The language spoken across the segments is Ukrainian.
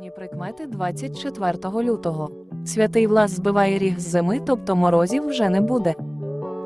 Народні прикмети 24 лютого. Святий Влас збиває ріг з зими, тобто морозів вже не буде.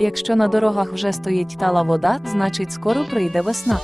Якщо на дорогах вже стоїть тала вода, значить скоро прийде весна.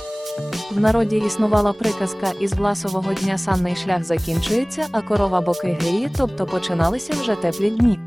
В народі існувала приказка із Власового дня санний шлях закінчується, а корова боки гріє, тобто починалися вже теплі дні.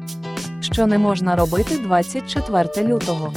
Що не можна робити 24 лютого.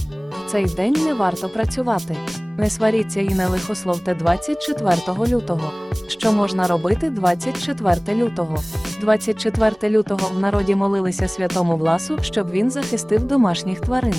Цей день не варто працювати. Не сваріться і не лихословте 24 лютого. Що можна робити 24 лютого? 24 лютого в народі молилися святому Власу, щоб він захистив домашніх тварин.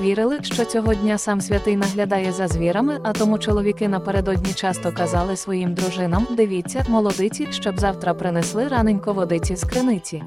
Вірили, що цього дня сам святий наглядає за звірами, а тому чоловіки напередодні часто казали своїм дружинам: дивіться, молодиці, щоб завтра принесли раненько водиці з криниці.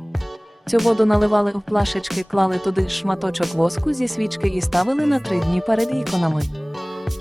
Цю воду наливали в плашечки, клали туди шматочок воску зі свічки і ставили на три дні перед іконами.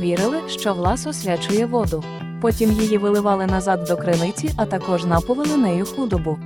Вірили, що влас освячує воду. Потім її виливали назад до криниці, а також наповили нею худобу.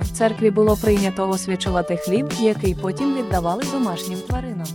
В церкві було прийнято освячувати хліб, який потім віддавали домашнім тваринам.